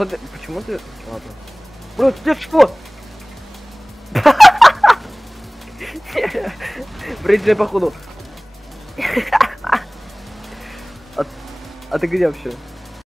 что ты... Почему ты... Ладно. Бро, ты что? Брейджи, походу. А, а ты где вообще?